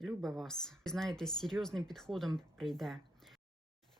Любить вас. Ви знаєте, з серйозним підходом прийде.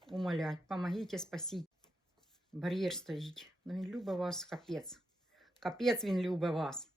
Умолять, помогіть, спасіть. Бар'єр стоїть. Ну він любить вас, капець. Капець він любить вас.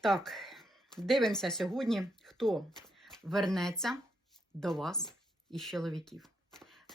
Так, дивимося сьогодні, хто вернеться до вас із чоловіків.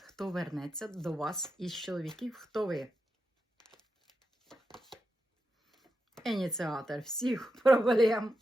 Хто вернеться до вас із чоловіків? Хто ви? Ініціатор всіх проблем.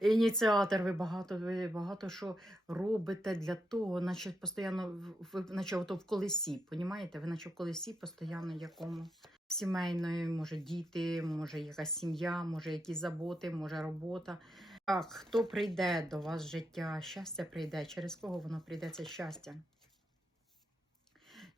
Ініціатор, ви багато, ви багато що робите для того, наче постійно ви наче ото в колесі, понімаєте? Ви наче в колесі постійно якому сімейної, може діти, може якась сім'я, може якісь заботи, може робота. Так, хто прийде до вас життя? Щастя прийде. Через кого воно прийде це щастя?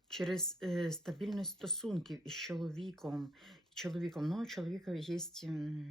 Через е, стабільність стосунків із чоловіком. Чоловіком, ну, у чоловіка є,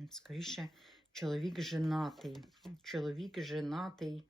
скоріше, чоловік женатий. Чоловік женатий,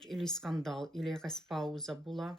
ілі скандал, ілі якась пауза була.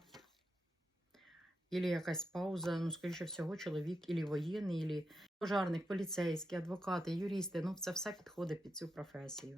Ілі якась пауза, ну, скоріше всього, чоловік ілі воєнний, ілі пожарник, поліцейський, адвокати, юристи. Ну, це все підходить під цю професію.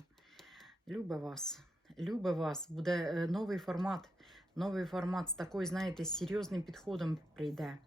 Любе вас. Любе вас. Буде е, новий формат. Новий формат з такою, знаєте, серйозним підходом прийде.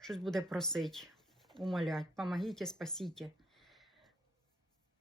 Щось буде просить, умолять, помогіть, спасіть.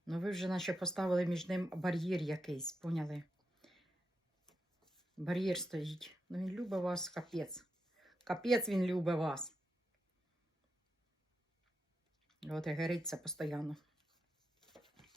Ну, ви вже наче поставили між ним бар'єр якийсь, поняли? Бар'єр стоїть. Ну, він любить вас, капець. Капець він любить вас. От і гориться постійно.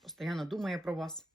Постійно думає про вас.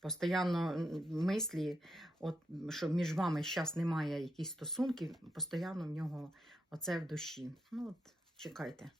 Постійно мислі, от, що між вами зараз немає якихось стосунків, постійно в нього оце в душі. Ну, от, чекайте,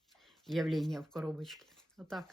явлення в коробочці. Отак.